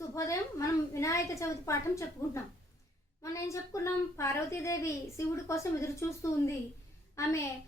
శుభోదయం. మనం వినాయక చవితి పాఠం చెప్పుకుంటున్నాం. మనం ఏం చెప్పుకున్నాం? పార్వతీదేవి శివుడి కోసం ఎదురు చూస్తూ ఉంది. ఆమె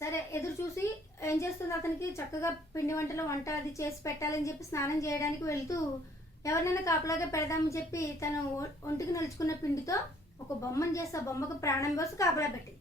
సరే ఎదురు చూసి ఏం చేస్తుంది అతనికి? చక్కగా పిండి వంటలు వంట అది చేసి పెట్టాలని చెప్పి స్నానం చేయడానికి వెళ్తూ ఎవరినైనా కాపలాగా పెడదామని చెప్పి తను ఒంటికి నలుచుకున్న పిండితో ఒక బొమ్మను చేసి ఆ బొమ్మకు ప్రాణం పోసి కాపలా పెట్టింది.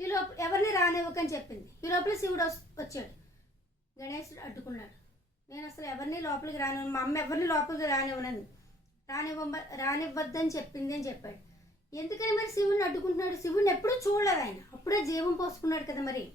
ఈ లోపల ఎవరిని రానివ్వకని చెప్పింది. ఈ లోపల శివుడు వచ్చాడు. గణేశుడు అడ్డుకున్నాడు. నేను అసలు ఎవరిని లోపలికి రాను మా అమ్మ ఎవరిని లోపలికి రానివ్వనని. రానివ్వ రానివ్వద్దని చెప్పింది అని చెప్పాడు. ఎందుకని మరి శివుడిని అడ్డుకుంటున్నాడు? శివుడిని ఎప్పుడూ చూడలేదు ఆయన. అప్పుడే జీవం పోసుకున్నాడు కదా మరి.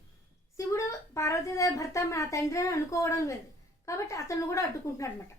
శివుడు పార్వతీదేవి భర్త నా తండ్రి అని అనుకోవడం లేదు. కాబట్టి అతను కూడా అడ్డుకుంటున్నాడు అనమాట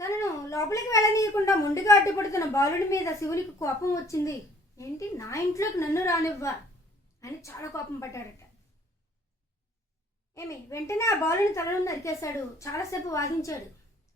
తనను లోపలికి వెళ్ళనీయకుండా ముందుగా అడ్డుపడుతున్న బాలుడి మీద శివునికి కోపం వచ్చింది. ఏంటి? నా ఇంట్లోకి నన్ను రానివ్వా అని చాలా కోపం పడ్డాడట. ఏమి వెంటనే ఆ బాలుని తలను నరికేశాడు చాలాసేపు వాదించాడు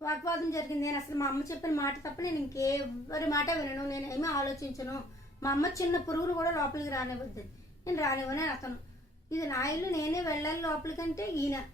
వాగ్వాదం జరిగింది. నేను అసలు మా అమ్మ చెప్పిన మాట తప్ప నేను ఇంకెవరి మాట వినను. నేను ఏమీ ఆలోచించను. మా అమ్మ చిన్న పురుగును కూడా లోపలికి రానివ్వద్దు. నేను రానివ్వను అతను. ఇది నా ఇల్లు నేనే వెళ్ళాలి లోపలికంటే ఈయన.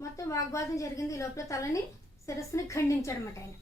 మొత్తం వాగ్వాదం జరిగింది. ఈ లోపల తలని శిరస్సుని ఖండించాడనమాట ఆయన.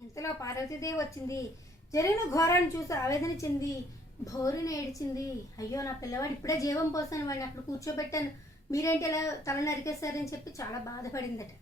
ఇంతలో పార్వతీదేవి వచ్చింది. జరిగిన ఘోరాన్ని చూసి ఆవేదన చెంది భౌరిని ఏడిచింది. అయ్యో నా పిల్లవాడు ఇప్పుడే జీవం పోసాను. వాడిని అక్కడ కూర్చోబెట్టాను. మీరేంటి ఇలా తల నరికేశారని చెప్పి చాలా బాధపడిందట.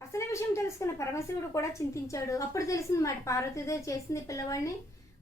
అసలు విషయం తెలుసుకున్న పరమశివుడు కూడా చింతించాడు. అప్పుడు తెలిసింది మాట పార్వతీదేవి చేసింది పిల్లవాడిని.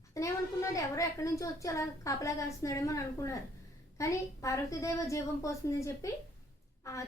అతనేమనుకున్నాడు ఎవరో ఎక్కడి నుంచో వచ్చి అలా కాపలా కాస్తున్నాడేమో అని అనుకున్నారు. కానీ పార్వతీదేవి జీవం పోస్తుందని చెప్పి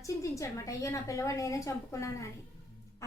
చింతించాడనమాట అయ్యో నా పిల్లవాడు నేనే చంపుకున్నాను అని.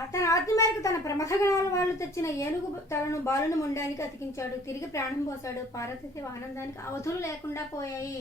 అతని ఆజ్ఞ మేరకు తన ప్రమథగణాల వాళ్ళు తెచ్చిన ఏనుగు తలను బాలుని ముండానికి అతికించాడు. తిరిగి ప్రాణం పోశాడు. పార్వతీదేవి ఆనందానికి అవధులు లేకుండా పోయాయి.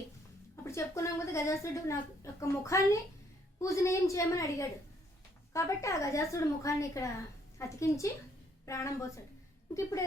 అప్పుడు చెప్పుకున్నాం కదా గజాసురుడు నా యొక్క ముఖాన్ని పూజనీయం చేయమని అడిగాడు. కాబట్టి ఆ గజాసురుడు ముఖాన్ని ఇక్కడ అతికించి ప్రాణం పోసాడు ఇంక ఇప్పుడు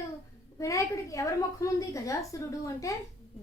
వినాయకుడికి ఎవరి ముఖం ఉంది? గజాసురుడు అంటే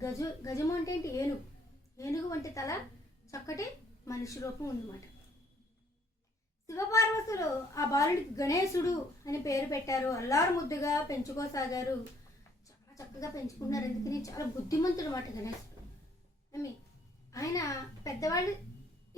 గజు గజము అంటే ఏంటి? ఏనుగు. ఏనుగు వంటి తల చక్కటి మనిషి రూపం ఉందన్నమాట. శివపార్వతులు ఆ బాలుడికి గణేశుడు అని పేరు పెట్టారు. అల్లారు ముద్దుగా పెంచుకోసాగారు. చాలా చక్కగా పెంచుకున్నారు. ఎందుకని చాలా బుద్ధిమంతుడు అన్నమాట గణేశుడు. ఆయన పెద్దవాళ్ళు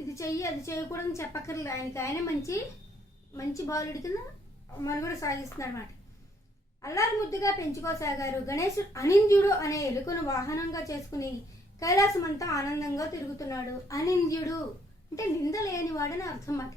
ఇది చెయ్యి అది చేయకూడదని చెప్పక్కర్లేదు. ఆయనకి ఆయన మంచి మంచి బాలుడి కింద మనుగడ సాగిస్తున్నాడు అనమాట అల్లారు ముద్దుగా పెంచుకోసాగారు. గణేశుడు అనింద్యుడు అనే ఎలుకను వాహనంగా చేసుకుని కైలాసం అంతా ఆనందంగా తిరుగుతున్నాడు. అనింద్యుడు అంటే నింద లేనివాడని అర్థం మాట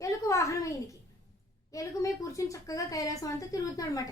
ఎలుక వాహనం ఈయనకి. ఎలుక మీద కూర్చుని చక్కగా కైలాసం అంతా తిరుగుతున్నాడు అనమాట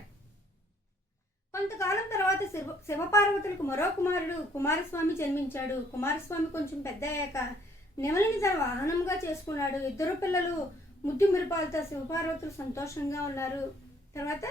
కొంతకాలం తర్వాత శివ శివపార్వతులకు మరో కుమారుడు కుమారస్వామి జన్మించాడు. కుమారస్వామి కొంచెం పెద్ద అయ్యాక నెమలిని తన వాహనంగా చేసుకున్నాడు. ఇద్దరు పిల్లలు ముద్దు మిరపాలతో శివపార్వతులు సంతోషంగా ఉన్నారు. తర్వాత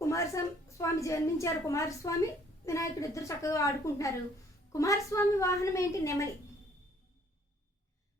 కుమారస్వామి స్వామి జన్మించారు. కుమారస్వామి వినాయకుడు ఇద్దరు చక్కగా ఆడుకుంటున్నారు. కుమారస్వామి వాహనం ఏంటి? నెమలి.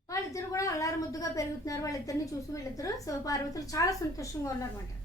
వాళ్ళిద్దరు కూడా అల్లారు ముద్దుగా పెరుగుతున్నారు. వాళ్ళిద్దరిని చూసి వీళ్ళిద్దరు శివపార్వతులు చాలా సంతోషంగా ఉన్నారన్నమాట.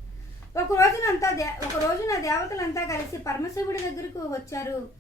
ఒక రోజునంతా దే ఒక రోజున దేవతలంతా కలిసి పరమశివుడి దగ్గరకు వచ్చారు.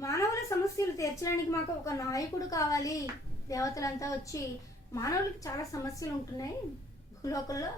మానవుల సమస్యలు తీర్చడానికి మాకు ఒక నాయకుడు కావాలి. దేవతలంతా వచ్చి మానవులకు చాలా సమస్యలు ఉంటున్నాయి భూలోకంలో.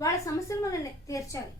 వాళ్ళ సమస్యలు మనం తీర్చాలి.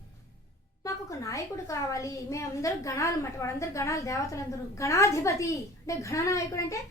మాకు ఒక నాయకుడు కావాలి. మేమందరూ గణాలు అన్నమాట. వాళ్ళందరూ గణాలు దేవతలందరూ. గణాధిపతి అంటే గణనాయకుడు అంటే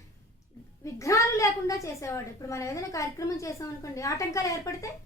విఘ్నాలు లేకుండా చేసేవాడు. ఇప్పుడు మనం ఏదైనా కార్యక్రమం చేసామనుకోండి ఆటంకాలు ఏర్పడితే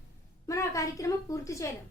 మనం ఆ కార్యక్రమం పూర్తి చేయలేం.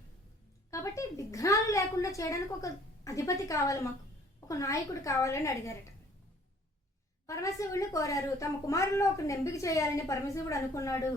కాబట్టి విఘ్నాలు లేకుండా చేయడానికి ఒక అధిపతి కావాలి మాకు. ఒక నాయకుడు కావాలని అడిగారట. పరమశివుడిని కోరారు. తమ కుమారుల్లో ఒక నెంపిక చేయాలని పరమశివుడు అనుకున్నాడు.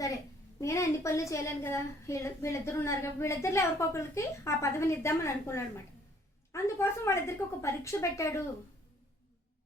సరే నేనే అన్ని పనులు చేయలేను కదా. వీళ్ళ వీళ్ళిద్దరు ఉన్నారు కాబట్టి వీళ్ళిద్దరిలో ఎవరికొకరికి ఆ పదవిని ఇద్దామని అనుకున్నాడు అనమాట అందుకోసం వాళ్ళిద్దరికి ఒక పరీక్ష పెట్టాడు.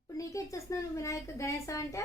ఇప్పుడు నీకే ఇచ్చేస్తున్నాను వినాయక గణేశ అంటే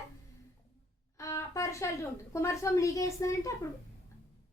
పార్షాలిటీ ఉంటుంది. కుమారస్వామి నీకే ఇస్తున్నానంటే అప్పుడు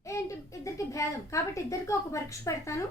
ఏంటి? ఇద్దరికి భేదం. కాబట్టి ఇద్దరికి ఒక పరీక్ష పెడతాను.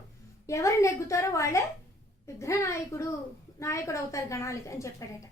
ఎవరు నెగ్గుతారో వాళ్ళే విఘ్న నాయకుడు నాయకుడు అవుతారు గణాలకి అని చెప్పాడట.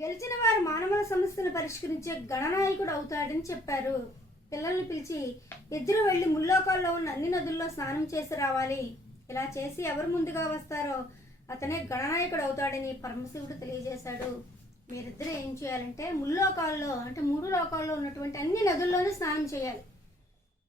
గెలిచిన వారు మానవుల సమస్యను పరిష్కరించే గణనాయకుడు అవుతాడని చెప్పారు. పిల్లల్ని పిలిచి ఇద్దరు వెళ్ళి ముల్లోకాల్లో ఉన్న అన్ని నదుల్లో స్నానం చేసి రావాలి. ఇలా చేసి ఎవరు ముందుగా వస్తారో అతనే గణనాయకుడు అవుతాడని పరమశివుడు తెలియజేశాడు. మీరిద్దరూ ఏం చేయాలంటే ముల్లోకాల్లో అంటే మూడు లోకాల్లో ఉన్నటువంటి అన్ని నదుల్లోనూ స్నానం చేయాలి.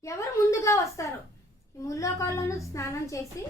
ఎవరు ముందుగా వస్తారో. ముల్లోకాల్లోనూ స్నానం చేసి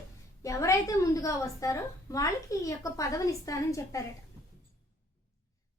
ఎవరైతే ముందుగా వస్తారో వాళ్ళకి ఈ యొక్క పదవిని ఇస్తానని చెప్పారట.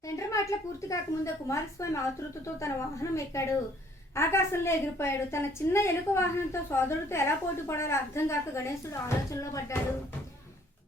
తండ్రి మాటలు పూర్తి కాకముందే కుమారస్వామి ఆతృతతో తన వాహనం ఎక్కాడు. ఆకాశంలో ఎగిరిపోయాడు. తన చిన్న ఎలుక వాహనంతో సోదరుడితో ఎలా పోటీ పడాలో అర్థం కాక గణేశుడు ఆలోచనలో పడ్డాడు.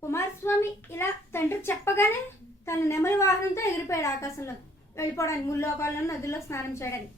కుమారస్వామి ఇలా తండ్రి చెప్పగానే తన నెమలి వాహనంతో ఎగిరిపోయాడు ఆకాశంలో వెళ్ళిపోవడానికి ముల్లోకాల్లో నదిలో స్నానం చేయడానికి.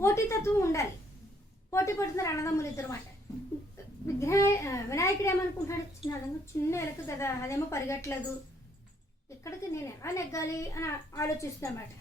పోటీతత్వం ఉండాలి. పోటీ పడుతున్నారు అన్నదమ్ములు ఇద్దరు మాట. విఘ్న వినాయకుడు ఏమనుకుంటాడు చిన్న చిన్న ఎలక కదా అదేమో పరిగెట్టలేదు. ఇక్కడికి నేను ఎలా నెగ్గాలి అని ఆలోచిస్తున్నమాట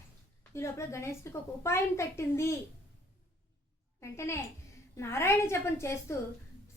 ఈ లోపల గణేష్కి ఒక ఉపాయం తట్టింది. వెంటనే నారాయణ జపం చేస్తూ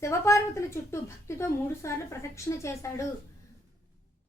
శివపార్వతుల చుట్టూ భక్తితో మూడు సార్లు ప్రదక్షిణ చేశాడు.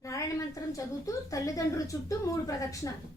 నారాయణ మంత్రం చదువుతూ తల్లిదండ్రుల చుట్టూ మూడు ప్రదక్షిణాలు.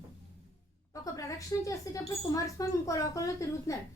ఒక ప్రదక్షిణ చేసేటప్పుడు కుమారస్వామి ఇంకో లోకంలో తిరుగుతున్నాడు.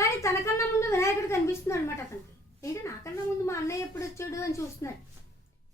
కానీ తనకన్నా ముందు వినాయకుడు కనిపిస్తున్నాడు అనమాట అతనికి. ఏంటంటే నాకన్నా ముందు మా అన్నయ్య ఎప్పుడు వచ్చాడు అని చూస్తున్నాడు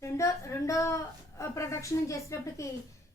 రెండో రెండో ప్రదక్షిణం చేసేటప్పటికి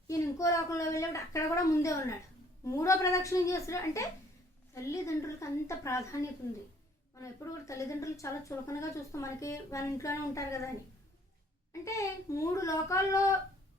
ఈయన ఇంకో లోకంలో వెళ్ళేప్పుడు అక్కడ కూడా ముందే ఉన్నాడు. మూడో ప్రదక్షిణం చేస్తాడు అంటే తల్లిదండ్రులకు అంత ప్రాధాన్యత ఉంది. మనం ఎప్పుడు కూడా తల్లిదండ్రులు చాలా చులకనగా చూస్తాం మనకి వాళ్ళ ఇంట్లోనే ఉంటారు కదా అని. అంటే మూడు లోకాల్లో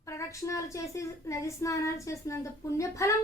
ప్రదక్షిణాలు చేసి నది స్నానాలు చేసినంత పుణ్యఫలం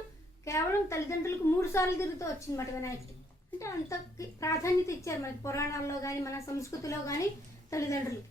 కేవలం తల్లిదండ్రులకు మూడు సార్లు తిరుగుతూ వచ్చిందన్నమాట వినాయకుడికి. అంటే అంత ప్రాధాన్యత ఇచ్చారు మనకి పురాణాల్లో కానీ మన సంస్కృతిలో కానీ తల్లిదండ్రులకి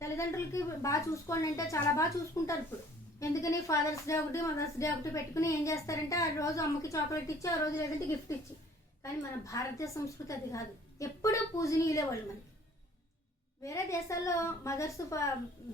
తల్లిదండ్రులకి బాగా చూసుకోండి అంటే చాలా బాగా చూసుకుంటారు ఇప్పుడు. ఎందుకని ఫాదర్స్ డే ఒకటి మదర్స్ డే ఒకటి పెట్టుకుని ఏం చేస్తారంటే ఆ రోజు అమ్మకి చాక్లెట్ ఇచ్చి ఆ రోజు లేదంటే గిఫ్ట్ ఇచ్చి. కానీ మన భారతీయ సంస్కృతి అది కాదు. ఎప్పుడూ పూజనీయులే వాళ్ళు మనకి వేరే దేశాల్లో మదర్స్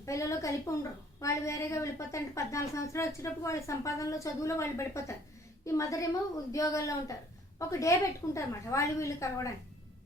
పిల్లలు కలిపి ఉండరు. వాళ్ళు వేరేగా వెళ్ళిపోతారు పద్నాలుగు సంవత్సరాలు వచ్చేటప్పుడు వాళ్ళ సంపాదనలో చదువులో వాళ్ళు పడిపోతారు. ఈ మదర్ ఏమో ఉద్యోగాల్లో ఉంటారు. ఒక డే పెట్టుకుంటారు అన్నమాట వాళ్ళు వీళ్ళు కలవడానికి.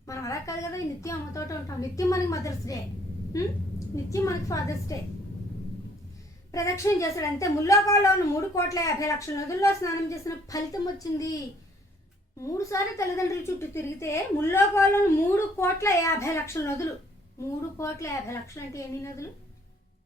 మనం అలా కాదు కదా నిత్యం అమ్మతోట ఉంటాం. నిత్యం మనకి మదర్స్ డే. నిత్యం మనకి ఫాదర్స్ డే. ప్రదక్షిణ చేశాడు. అంతే. ముల్లోకాల్లో ఉన్న మూడు కోట్ల యాభై లక్షల నదుల్లో స్నానం చేసిన ఫలితం వచ్చింది. మూడు సార్లు తల్లిదండ్రుల చుట్టూ తిరిగితే ముల్లోకాల్లో మూడు కోట్ల యాభై లక్షల నదులు. మూడు కోట్ల యాభై లక్షలు అంటే ఎన్ని నదులు?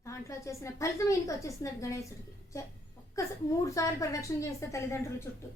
దాంట్లో చేసిన ఫలితం ఈయనకి వచ్చేస్తున్నాడు గణేశుడికి. ఒక్కసారి ఒక్క మూడు సార్లు ప్రదక్షిణ చేస్తే తల్లిదండ్రుల చుట్టూ.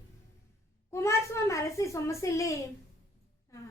కుమారస్వామి అలసి సొమ్మసిల్లి. ఆ,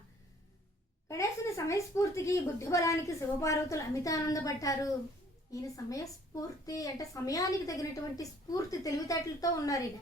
గణేశుని సమయస్ఫూర్తికి బుద్ధిబలానికి శివపార్వతులు అమితానందపడ్డారు. ఈయన సమయస్ఫూర్తి అంటే సమయానికి తగినటువంటి స్ఫూర్తి తెలివితేటలతో ఉన్నారు ఈయన.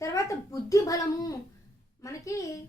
తర్వాత బుద్ధి బలము మనకి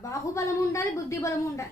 బాహుబలం ఉండాలి బుద్ధి బలం ఉండాలి.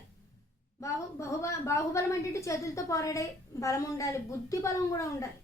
బాహు బహుబ బాహుబలం అంటే చేతులతో పోరాడే బలం ఉండాలి బుద్ధి బలం కూడా ఉండాలి.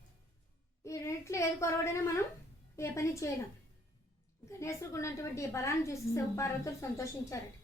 ఈ రెండిట్లో ఏది కొరవడైనా మనం ఏ పని చేయలేం. గణేశుడికి ఉన్నటువంటి బలాన్ని చూసి శివపార్వతులు సంతోషించారట.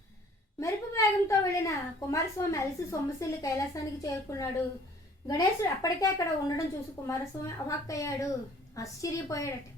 మెరుపు వేగంతో వెళ్ళిన కుమారస్వామి అలసి సొమ్మశిల్లి కైలాసానికి చేరుకున్నాడు. గణేశుడు అప్పటికే అక్కడ ఉండడం చూసి కుమారస్వామి అవాక్కయ్యాడు. ఆశ్చర్యపోయాడట.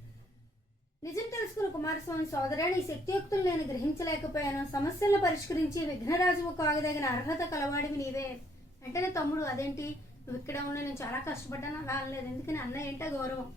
నిజం తెలుసుకున్న కుమారస్వామి సోదరుడు ఈ శక్తియుక్తులు నేను గ్రహించలేకపోయాను. సమస్యలను పరిష్కరించి విఘ్నరాజువు కాగదగిన అర్హత కలవాడివి నీవే. వెంటనే తమ్ముడు అదేంటి? నువ్వు ఇక్కడ ఉన్న నేను చాలా కష్టపడ్డాను అలా అనలేదు. ఎందుకని? అన్నయ్య అంటే గౌరవం.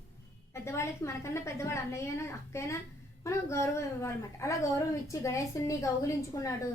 పెద్దవాళ్ళకి మనకన్నా పెద్దవాడు అన్నయ్యనా అక్కైనా మనం గౌరవం ఇవ్వాలన్నమాట. అలా గౌరవం ఇచ్చి గణేశుని గౌగులించుకున్నాడు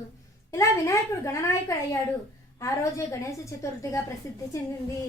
ఇలా వినాయకుడు గణనాయకుడు అయ్యాడు. ఆ రోజే గణేశ చతుర్థిగా ప్రసిద్ధి చెందింది.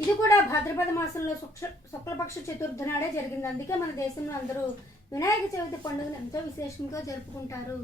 ఇది కూడా భాద్రపద మాసంలో శుక్ష శుక్లపక్ష చతుర్థి నాడే జరిగింది. అందుకే మన దేశంలో అందరూ వినాయక చవితి పండుగను ఎంతో విశేషంగా జరుపుకుంటారు.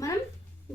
మనం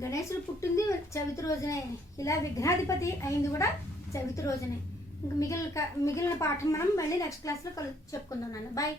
గణేశుడు పుట్టింది చవితి రోజునే. ఇలా విఘ్నాధిపతి అయింది కూడా చవితి రోజునే. ఇంక మిగిలిన మిగిలిన పాఠం మనం మళ్ళీ నెక్స్ట్ క్లాస్లో కలు చెప్పుకుందాం నన్ను. బాయ్.